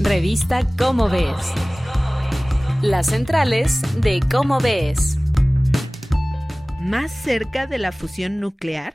Revista Cómo Ves. Las centrales de Cómo Ves. ¿Más cerca de la fusión nuclear?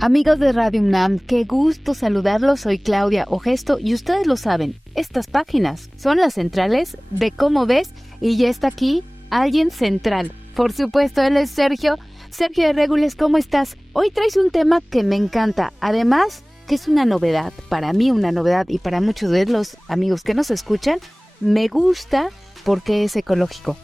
Amigos de Radio UNAM, qué gusto saludarlos. Soy Claudia Ogesto y ustedes lo saben, estas páginas son las centrales de Cómo Ves y ya está aquí alguien central. Por supuesto, él es Sergio. Sergio de Regules, ¿cómo estás? Hoy traes un tema que me encanta. Además, que es una novedad, para mí una novedad y para muchos de los amigos que nos escuchan, me gusta porque es ecológico.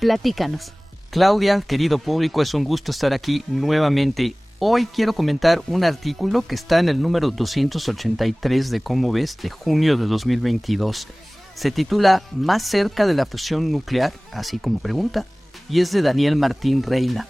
Platícanos. Claudia, querido público, es un gusto estar aquí nuevamente. Hoy quiero comentar un artículo que está en el número 283 de Cómo ves, de junio de 2022. Se titula Más cerca de la fusión nuclear, así como pregunta, y es de Daniel Martín Reina.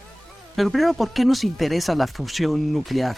Pero primero, ¿por qué nos interesa la fusión nuclear?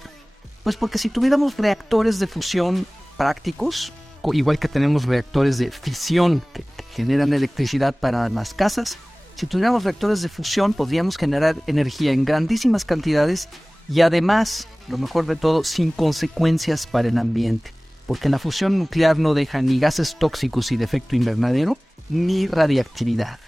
Pues porque si tuviéramos reactores de fusión prácticos, igual que tenemos reactores de fisión que generan electricidad para las casas, si tuviéramos reactores de fusión podríamos generar energía en grandísimas cantidades y además, lo mejor de todo, sin consecuencias para el ambiente, porque la fusión nuclear no deja ni gases tóxicos y de efecto invernadero, ni radiactividad,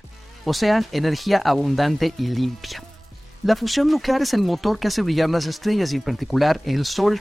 o sea, energía abundante y limpia. La fusión nuclear es el motor que hace brillar las estrellas y en particular el Sol.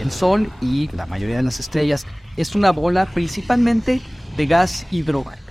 El Sol y la mayoría de las estrellas es una bola principalmente de gas hidrógeno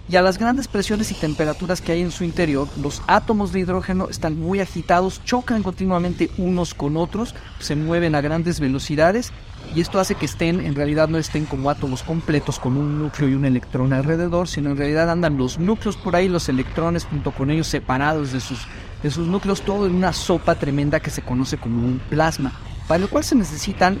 y a las grandes presiones y temperaturas que hay en su interior, los átomos de hidrógeno están muy agitados, chocan continuamente unos con otros, se mueven a grandes velocidades y esto hace que estén, en realidad no estén como átomos completos con un núcleo y un electrón alrededor, sino en realidad andan los núcleos por ahí, los electrones junto con ellos separados de sus, de sus núcleos, todo en una sopa tremenda que se conoce como un plasma, para lo cual se necesitan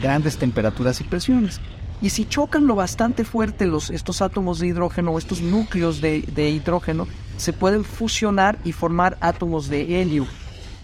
grandes temperaturas y presiones. Y si chocan lo bastante fuerte los, estos átomos de hidrógeno o estos núcleos de, de hidrógeno, se pueden fusionar y formar átomos de helio.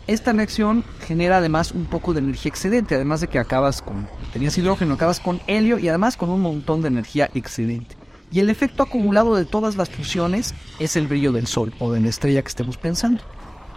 Esta reacción genera además un poco de energía excedente, además de que acabas con, tenías hidrógeno, acabas con helio y además con un montón de energía excedente. Y el efecto acumulado de todas las fusiones es el brillo del Sol o de la estrella que estemos pensando.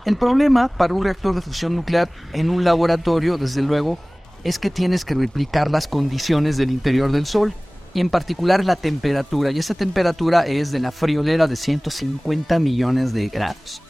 El problema para un reactor de fusión nuclear en un laboratorio, desde luego, es que tienes que replicar las condiciones del interior del Sol, y en particular la temperatura, y esa temperatura es de la friolera de 150 millones de grados.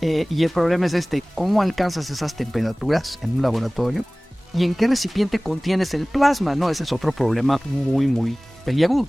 Eh, y el problema es este, ¿cómo alcanzas esas temperaturas en un laboratorio? ¿Y en qué recipiente contienes el plasma? No, ese es otro problema muy, muy peliagudo.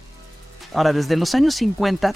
Ahora, desde los años 50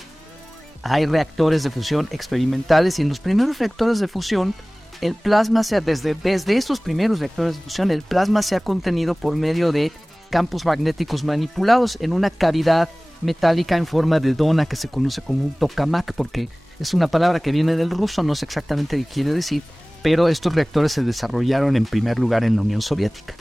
hay reactores de fusión experimentales y en los primeros reactores de fusión el plasma se desde, desde esos primeros reactores de fusión, el plasma se ha contenido por medio de campos magnéticos manipulados en una cavidad metálica en forma de dona que se conoce como un tokamak, porque es una palabra que viene del ruso, no sé exactamente qué quiere decir, pero estos reactores se desarrollaron en primer lugar en la Unión Soviética.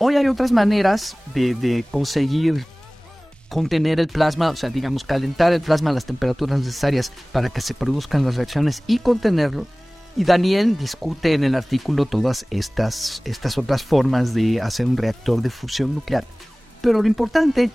Hoy hay otras maneras de, conseguir contener el plasma, o sea, digamos, calentar el plasma a las temperaturas necesarias para que se produzcan las reacciones y contenerlo y Daniel discute en el artículo todas estas, estas otras formas de hacer un reactor de fusión nuclear. Pero lo importante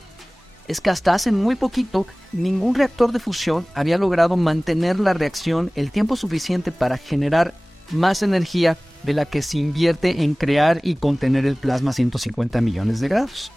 es que hasta hace muy poquito ningún reactor de fusión había logrado mantener la reacción el tiempo suficiente para generar más energía de la que se invierte en crear y contener el plasma a 150 millones de grados.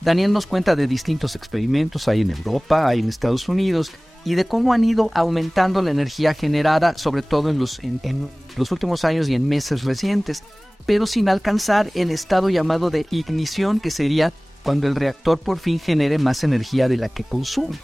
Daniel nos cuenta de distintos experimentos, hay en Europa, hay en Estados Unidos, y de cómo han ido aumentando la energía generada, sobre todo en los, en, los últimos años y en meses recientes, pero sin alcanzar el estado llamado de ignición, que sería cuando el reactor por fin genere más energía de la que consume.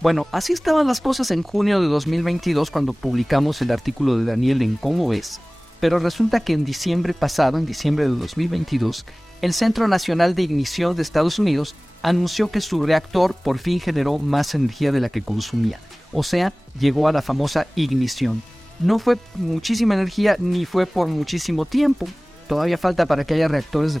Bueno, así estaban las cosas en junio de 2022 cuando publicamos el artículo de Daniel en Cómo ves, pero resulta que en diciembre pasado, en diciembre de 2022, el Centro Nacional de Ignición de Estados Unidos anunció que su reactor por fin generó más energía de la que consumía. O sea, llegó a la famosa ignición. No fue muchísima energía ni fue por muchísimo tiempo. Todavía falta para que haya reactores de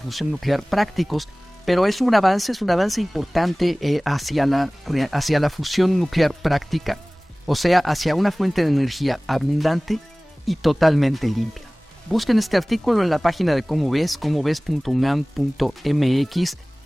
fusión nuclear prácticos, pero es un avance, es un avance importante eh, hacia, la, hacia la fusión nuclear práctica. O sea, hacia una fuente de energía abundante y totalmente limpia. Busquen este artículo en la página de cómo ves, cómo ves.unam.mx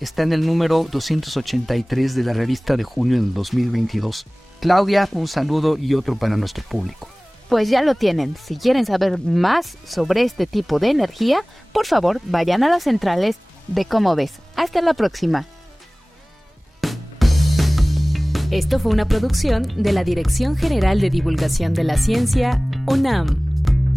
está en el número 283 de la revista de junio del 2022. Claudia, un saludo y otro para nuestro público. Pues ya lo tienen. Si quieren saber más sobre este tipo de energía, por favor vayan a las centrales de Cómo ves. Hasta la próxima. Esto fue una producción de la Dirección General de Divulgación de la Ciencia, UNAM.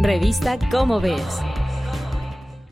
Revista Cómo ves.